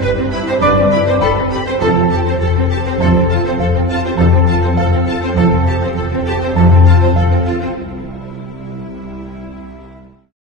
Música